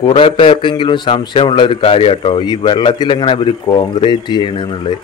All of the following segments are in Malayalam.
കുറെ പേർക്കെങ്കിലും സംശയമുള്ള ഒരു കാര്യം കേട്ടോ ഈ വെള്ളത്തിൽ എങ്ങനെ അവർ കോൺക്രീറ്റ് ചെയ്യണമെന്നുള്ളത്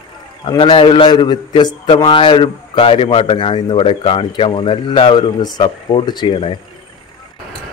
അങ്ങനെയുള്ള ഒരു വ്യത്യസ്തമായ ഒരു കാര്യമാട്ടോ ഞാൻ ഇന്ന് ഇവിടെ കാണിക്കാൻ പോകുന്നത്. എല്ലാവരും ഒന്ന് സപ്പോർട്ട് ചെയ്യണേ.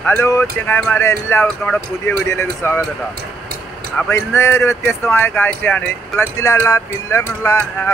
ഹലോ ചങ്ങായിമാരെ എല്ലാവർക്കും നമ്മുടെ പുതിയ വീഡിയോയിലേക്ക് സ്വാഗതം കേട്ടോ അപ്പൊ ഇന്ന് ഒരു വ്യത്യസ്തമായ കാഴ്ചയാണ്. വെള്ളത്തിലുള്ള പില്ലറിനുള്ള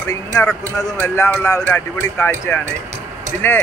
റിങ് ഇറക്കുന്നതും എല്ലാം ഉള്ള ഒരു അടിപൊളി കാഴ്ചയാണ്. പിന്നെ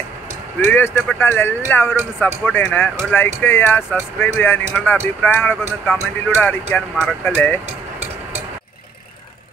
വീഡിയോ ഇഷ്ടപ്പെട്ടാൽ എല്ലാവരും ഒന്ന് സപ്പോർട്ട് ചെയ്യണേ. ഒരു ലൈക്ക് ചെയ്യുക സബ്സ്ക്രൈബ് ചെയ്യുക. നിങ്ങളുടെ അഭിപ്രായങ്ങളൊക്കെ ഒന്ന് കമന്റിലൂടെ അറിയിക്കാൻ മറക്കല്ലേ?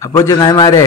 അപ്പോൾ ചങ്ങായിമാരെ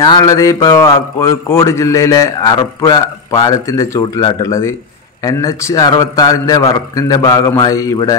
ഞാൻ ഉള്ളത് ഇപ്പോൾ കോഴിക്കോട് ജില്ലയിലെ അറപ്പുഴ പാലത്തിന്റെ ചൂട്ടിലാട്ടുള്ളത് എൻ എച്ച് അറുപത്താറിന്റെ വർക്കിന്റെ ഭാഗമായി ഇവിടെ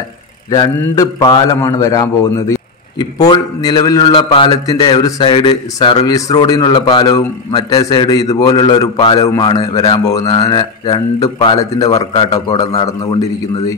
രണ്ട് പാലമാണ് വരാൻ പോകുന്നത്. ഇപ്പോൾ നിലവിലുള്ള പാലത്തിന്റെ ഒരു സൈഡ് സർവീസ് റോഡിനുള്ള പാലവും മറ്റേ സൈഡ് ഇതുപോലുള്ള ഒരു പാലവുമാണ് വരാൻ പോകുന്നത്. അങ്ങനെ രണ്ട് പാലത്തിന്റെ വർക്കാട്ടോ അവിടെ നടന്നുകൊണ്ടിരിക്കുന്നത്.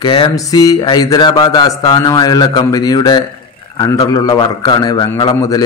കെ എം സി ഹൈദരാബാദ് ആസ്ഥാനമായുള്ള കമ്പനിയുടെ അണ്ടറിലുള്ള വർക്കാണ് വെങ്ങളം മുതൽ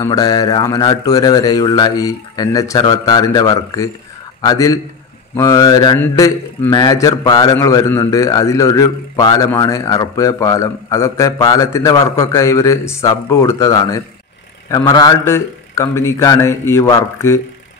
നമ്മുടെ രാമനാട്ടുകര വരെയുള്ള ഈ എൻ എച്ച് അറുപത്താറിന്റെ വർക്ക്. അതിൽ രണ്ട് മേജർ പാലങ്ങൾ വരുന്നുണ്ട്. അതിലൊരു പാലമാണ് അറപ്പുഴ പാലം. അതൊക്കെ പാലത്തിന്റെ വർക്കൊക്കെ ഇവർ സബ് കൊടുത്തതാണ്. എമറാൾഡ് കമ്പനിക്കാണ് ഈ വർക്ക്.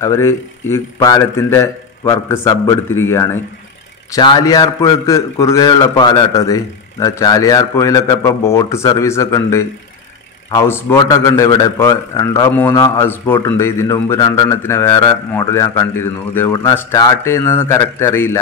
അവർ ഈ പാലത്തിന്റെ വർക്ക് സബ് എടുത്തിരിക്കുകയാണ്. ചാലിയാർ പുഴക്ക് കുറുകെയുള്ള പാലാട്ടോ അത്. ചാലിയാർപ്പുഴയിലൊക്കെ ചാലിയാർ പുഴയിലൊക്കെ ഇപ്പോൾ ബോട്ട് സർവീസൊക്കെ ഉണ്ട്. ഹൗസ് ബോട്ടൊക്കെ ഉണ്ട് ഇവിടെ. ഇപ്പോൾ രണ്ടോ മൂന്നോ ഹൗസ് ബോട്ട് ഉണ്ട്. ഇതിന്റെ മുമ്പ് രണ്ടെണ്ണത്തിന് വേറെ മോഡൽ ഞാൻ കണ്ടിരുന്നു. ഇത് ഇവിടുന്ന് സ്റ്റാർട്ട് ചെയ്യുന്നത് കറക്റ്റ് അറിയില്ല.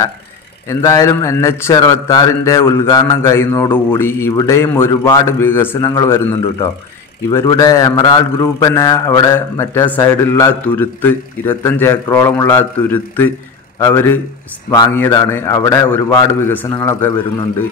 എന്തായാലും എൻ എച്ച് അറുപത്താറിന്റെ ഉദ്ഘാടനം കഴിയുന്നതോടുകൂടി ഇവിടെയും ഒരുപാട് വികസനങ്ങൾ വരുന്നുണ്ട് കേട്ടോ. ഇവരുടെ എമറാൾഡ് ഗ്രൂപ്പ് തന്നെ അവിടെ മറ്റേ സൈഡിലുള്ള തുരുത്ത് ഇരുപത്തഞ്ച് ഏക്കറോളമുള്ള തുരുത്ത് അവർ വാങ്ങിയതാണ്. അവിടെ ഒരുപാട് വികസനങ്ങളൊക്കെ വരുന്നുണ്ട്.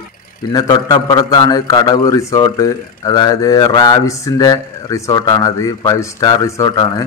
പിന്നെ തൊട്ടപ്പുറത്താണ് കടവ് റിസോർട്ട് അതായത് റാവിസിന്റെ റിസോർട്ടാണ് അത് ഫൈവ് സ്റ്റാർ റിസോർട്ടാണ്.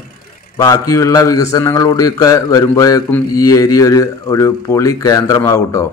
ബാക്കിയുള്ള വികസനങ്ങളോടെയൊക്കെ വരുമ്പോഴേക്കും ഈ ഏരിയ ഒരു ഒരു പൊളി കേന്ദ്രമാകും കേട്ടോ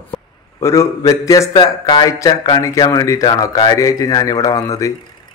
ഒരു വ്യത്യസ്ത കാഴ്ച കാണിക്കാൻ വേണ്ടിയിട്ടാണോ കാര്യമായിട്ട് ഞാൻ ഇവിടെ വന്നത്?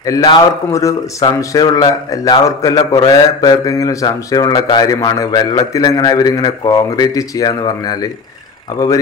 എല്ലാവർക്കും ഒരു സംശയമുള്ള എല്ലാവർക്കല്ല കുറേ പേർക്കെങ്കിലും സംശയമുള്ള കാര്യമാണ് വെള്ളത്തിൽ എങ്ങനെ ഇവരിങ്ങനെ കോൺക്രീറ്റ് ചെയ്യാന്ന് പറഞ്ഞാൽ അപ്പോൾ ഇവർ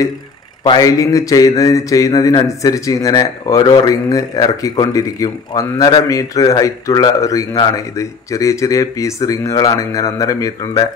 പൈലിങ് ചെയ്യുന്നതിന് ചെയ്യുന്നതിനനുസരിച്ച് ഇങ്ങനെ ഓരോ റിങ് ഇറക്കിക്കൊണ്ടിരിക്കും. ഒന്നര മീറ്റർ ഹൈറ്റുള്ള റിങ്ങാണ് ഇത്. ചെറിയ ചെറിയ പീസ് റിങ്ങുകളാണ് ഇങ്ങനെ ഒന്നര മീറ്ററിന്റെ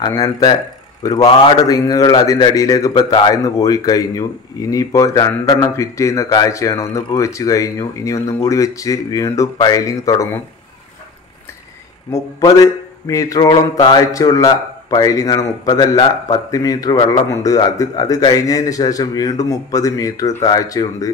അങ്ങനത്തെ ഒരുപാട് റിങ്ങുകൾ അതിന്റെ അടിയിലേക്ക് ഇപ്പോൾ താഴ്ന്നു പോയി കഴിഞ്ഞു. ഇനിയിപ്പോൾ രണ്ടെണ്ണം ഫിറ്റ് ചെയ്യുന്ന കാഴ്ചയാണ്. ഒന്നിപ്പോൾ വെച്ച് കഴിഞ്ഞു. ഇനി ഒന്നും കൂടി വെച്ച് വീണ്ടും പൈലിംഗ് തുടങ്ങും. മുപ്പത് മീറ്ററോളം താഴ്ചയുള്ള പൈലിംഗ് ആണ് മുപ്പതല്ല പത്ത് മീറ്റർ വെള്ളമുണ്ട്. അത് അത് കഴിഞ്ഞതിന് ശേഷം വീണ്ടും മുപ്പത് മീറ്റർ താഴ്ചയുണ്ട്.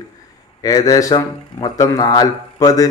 ഏകദേശം മൊത്തം നാൽപ്പത്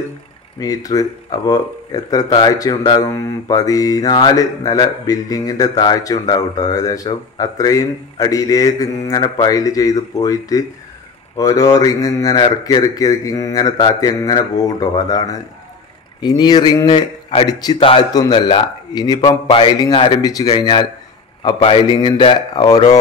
മീറ്റർ. അപ്പോൾ എത്ര താഴ്ച ഉണ്ടാകും പതിനാല് നില ബിൽഡിങ്ങിന്റെ താഴ്ച ഉണ്ടാകും കേട്ടോ ഏകദേശം. അത്രയും അടിയിലേക്ക് ഇങ്ങനെ പൈൽ ചെയ്ത് പോയിട്ട് ഓരോ റിങ് ഇങ്ങനെ ഇറക്കി ഇറക്കി ഇറക്കി ഇങ്ങനെ താത്തി എങ്ങനെ പോകും കേട്ടോ അതാണ് ഇനി റിങ് അടിച്ച് താഴ്ത്തുന്നല്ല ഇനിയിപ്പം പൈലിംഗ് ആരംഭിച്ചു കഴിഞ്ഞാൽ ആ പൈലിങ്ങിന്റെ ഓരോ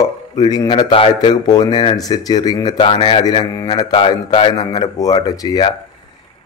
ഇങ്ങനെ താഴത്തേക്ക് പോകുന്നതിനനുസരിച്ച് റിങ് താനെ അതിലങ്ങനെ താഴ്ന്ന് താഴ്ന്ന് അങ്ങനെ പോകാട്ടോ ചെയ്യുക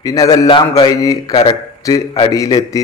പിന്നെ അതെല്ലാം കഴിഞ്ഞ് കറക്റ്റ് അടിയിലെത്തി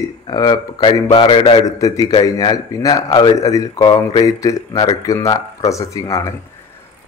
കരിമ്പാറയുടെ അടുത്തെത്തി കഴിഞ്ഞാൽ പിന്നെ അവർ അതിൽ കോൺക്രീറ്റ് നിറയ്ക്കുന്ന പ്രോസസ്സിംഗ് ആണ്.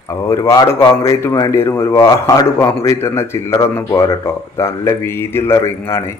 അപ്പോൾ ഒരുപാട് കോൺക്രീറ്റ് വേണ്ടി വരും ഒരുപാട് കോൺക്രീറ്റ് എന്ന ചില്ലറൊന്നും പോരട്ടോ. നല്ല വീതിയുള്ള റിങ്ങാണ്.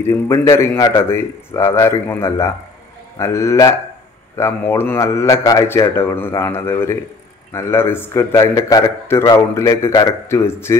ഇരുമ്പിന്റെ റിങ്ങാട്ടത് സാധാ റിങ്ങൊന്നല്ല നല്ല ആ മുകളിൽ നിന്ന് നല്ല കാഴ്ചയാട്ടോ ഇവിടുന്ന് കാണുന്നത്. അവർ നല്ല റിസ്ക് എടുത്ത് അതിന്റെ കറക്റ്റ് റൗണ്ടിലേക്ക് കറക്റ്റ് വെച്ച്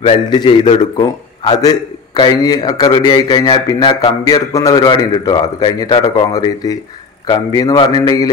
വെൽഡ് ചെയ്തെടുക്കും. അത് കഴിഞ്ഞ് ഒക്കെ റെഡി ആയി കഴിഞ്ഞാൽ പിന്നെ കമ്പി ഇറക്കുന്ന പരിപാടി ഉണ്ട് കേട്ടോ അത് കഴിഞ്ഞിട്ടാട്ടോ കോൺക്രീറ്റ് കമ്പി എന്ന് പറഞ്ഞിട്ടുണ്ടെങ്കിൽ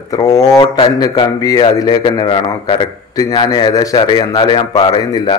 എത്രയോ ടന്ന് കമ്പി അതിലേക്ക് തന്നെ വേണം. കറക്റ്റ് ഞാൻ ഏകദേശം അറിയാം. എന്നാലും ഞാൻ പറയുന്നില്ല.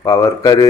അപ്പോൾ അവർക്കൊരു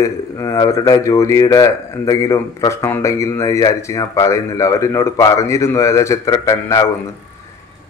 അവരുടെ ജോലിയുടെ എന്തെങ്കിലും പ്രശ്നം ഉണ്ടെങ്കിൽ എന്ന് വിചാരിച്ച് ഞാൻ പറയുന്നില്ല. അവരെന്നോട് പറഞ്ഞിരുന്നു ഏകദേശം ഇത്ര ടെന്നാകുമെന്ന്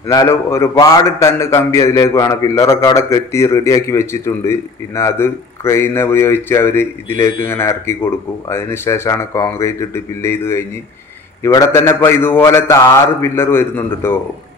എന്നാലും ഒരുപാട് ടണ്ണ് കമ്പി അതിലേക്ക് വേണം പില്ലറൊക്കെ അവിടെ കെട്ടി റെഡിയാക്കി വെച്ചിട്ടുണ്ട്. പിന്നെ അത് ക്രെയിനെ ഉപയോഗിച്ച് അവർ ഇതിലേക്ക് ഇങ്ങനെ ഇറക്കി കൊടുക്കും. അതിന് ശേഷമാണ് കോൺക്രീറ്റ് ഇട്ട് ബില്ല് ചെയ്ത് കഴിഞ്ഞ് ഇവിടെ തന്നെ ഇപ്പോൾ ഇതുപോലത്തെ ആറ് പില്ലർ വരുന്നുണ്ട് കേട്ടോ.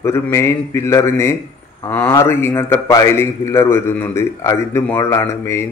ഒരു മെയിൻ പില്ലറിന് ആറ് ഇങ്ങനത്തെ പൈലിംഗ് പില്ലർ വരുന്നുണ്ട്. അതിന്റെ മുകളിലാണ് മെയിൻ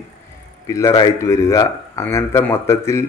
പില്ലറായിട്ട് വരിക. അങ്ങനത്തെ മൊത്തത്തിൽ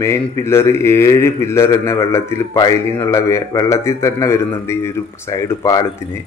മെയിൻ പില്ലർ ഏഴ് പില്ലർ തന്നെ വെള്ളത്തിൽ പൈലിങ്ങുള്ള വെള്ളത്തിൽ തന്നെ വരുന്നുണ്ട് ഈ ഒരു സൈഡ് പാലത്തിന്.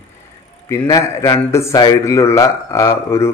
പിന്നെ രണ്ട് സൈഡിലുള്ള ആ ഒരു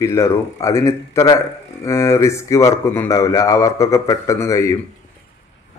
പില്ലറും. അതിന് ഇത്ര റിസ്ക് വർക്കൊന്നും ഉണ്ടാവില്ല. ആ വർക്കൊക്കെ പെട്ടെന്ന് കഴിയും.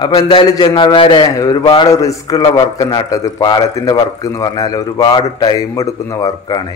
അപ്പോൾ എന്തായാലും ചെങ്ങന്മാരെ ഒരുപാട് റിസ്ക് ഉള്ള വർക്ക് തന്നെ കേട്ടോ അത് പാലത്തിന്റെ വർക്ക് എന്ന് പറഞ്ഞാൽ ഒരുപാട് ടൈം എടുക്കുന്ന വർക്കാണ്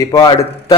ഇപ്പോൾ അടുത്ത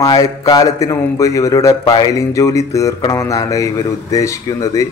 മഴക്കാലത്തിന് മുമ്പ് ഇവരുടെ പൈലിംഗ് ജോലി തീർക്കണമെന്നാണ് ഇവർ ഉദ്ദേശിക്കുന്നത്.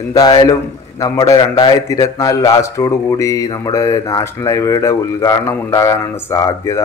എന്തായാലും നമ്മുടെ രണ്ടായിരത്തി ഇരുപത്തിനാല് ലാസ്റ്റോടു കൂടി നമ്മുടെ നാഷണൽ ഹൈവേയുടെ ഉദ്ഘാടനം ഉണ്ടാകാനാണ് സാധ്യത.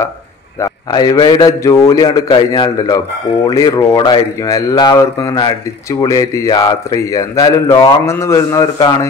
ഹൈവേയുടെ ജോലി കണ്ട് കഴിഞ്ഞാലുണ്ടല്ലോ പൊളി റോഡായിരിക്കും. എല്ലാവർക്കും ഇങ്ങനെ അടിച്ച് പൊളിയായിട്ട് യാത്ര ചെയ്യുക. എന്തായാലും ലോങ് നിന്ന് വരുന്നവർക്കാണ്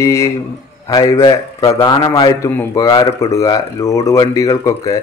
ഈ ഹൈവേ പ്രധാനമായിട്ടും ഉപകാരപ്പെടുക. ലോഡ് വണ്ടികൾക്കൊക്കെ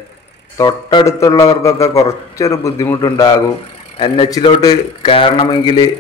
തൊട്ടടുത്തുള്ളവർക്കൊക്കെ കുറച്ചൊരു ബുദ്ധിമുട്ടുണ്ടാകും. എൻ എച്ചിലോട്ട് കയറണമെങ്കിൽ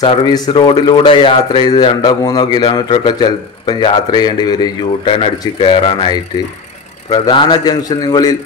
സർവീസ് റോഡിലൂടെ യാത്ര ചെയ്ത് രണ്ടോ മൂന്നോ കിലോമീറ്റർ ഒക്കെ ചിലപ്പം യാത്ര ചെയ്യേണ്ടി വരും. യു ടേൺ അടിച്ച് കയറാനായിട്ട്. പ്രധാന ജംഗ്ഷനുകളിൽ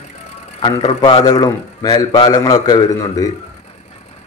അണ്ടർപാതകളും മേൽപ്പാലങ്ങളൊക്കെ വരുന്നുണ്ട്.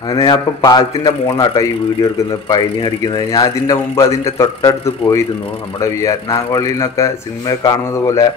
അങ്ങനെ ഇപ്പം പാലത്തിന്റെ മുകളിലാട്ടോ ഈ വീഡിയോ എടുക്കുന്നത് പൈലിങ് അടിക്കുന്നത്. ഞാൻ അതിന്റെ മുമ്പ് അതിന്റെ തൊട്ടടുത്ത് പോയിരുന്നു. നമ്മുടെ വിയറ്റ്നാം നിന്നൊക്കെ സിനിമയിൽ കാണുന്നത് പോലെ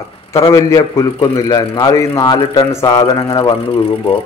അത്ര വലിയ പുലുക്കൊന്നുമില്ല. എന്നാലും ഈ നാല് ടൺ സാധനം ഇങ്ങനെ വന്നു വീഴുമ്പോൾ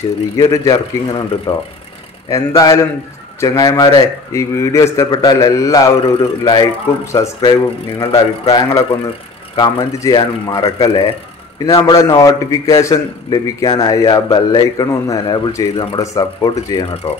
ചെറിയൊരു ജർക്കിങ്ങനെ ഉണ്ട് കേട്ടോ എന്തായാലും ചങ്ങായിമാരെ ഈ വീഡിയോ ഇഷ്ടപ്പെട്ടാൽ എല്ലാവരും ഒരു ലൈക്കും സബ്സ്ക്രൈബും നിങ്ങളുടെ അഭിപ്രായങ്ങളൊക്കെ ഒന്ന് കമന്റ് ചെയ്യാനും മറക്കല്ലേ? പിന്നെ നമ്മുടെ നോട്ടിഫിക്കേഷൻ ലഭിക്കാനായി ആ ബെല്ലൈക്കണും ഒന്ന് എനേബിൾ ചെയ്ത് നമ്മുടെ സപ്പോർട്ട് ചെയ്യണം കേട്ടോ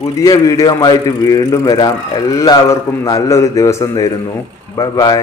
പുതിയ വീഡിയോ ആയിട്ട് വീണ്ടും വരാം. എല്ലാവർക്കും നല്ലൊരു ദിവസം തരുന്നു ബൈ ബൈ